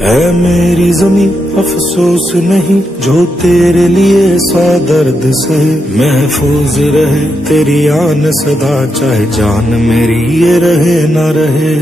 है मेरी जमी अफसोस नहीं, जो तेरे लिए सौ दर्द से महफूज रहे। तेरी आन सदा, चाहे जान मेरी ये रहे ना रहे।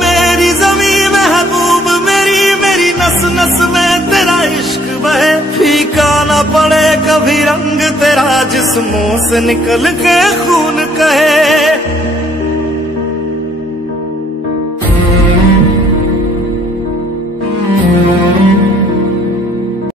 मेरी जमी महबूब, मेरी मेरी नस नस में तेरा इश्क बहे। फीका ना पड़े कभी रंग, तेरा जिस्मों से निकल के खून का